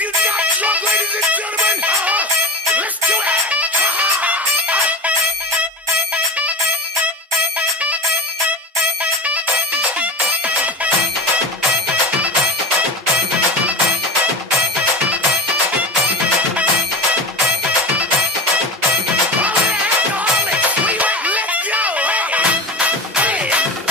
If you're not drunk, ladies and gentlemen,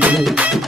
Thank you.